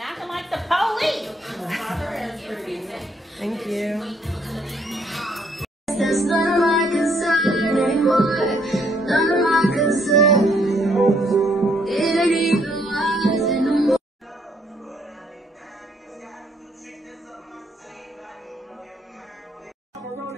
Knocking like the police. Thank you.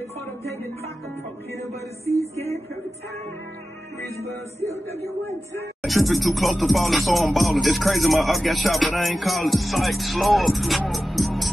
I'm a rolling quarter taking poke. Hit him by the C scan every time. Tripping too close to falling, so I'm ballin'. It's crazy, my up got shot, but I ain't callin'. Psych, slow up.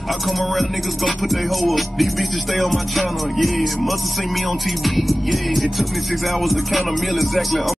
I come around, niggas go put they hoe up. These bitches stay on my channel, yeah. Must've seen me on TV, yeah. It took me six hours to count a meal exactly. I'm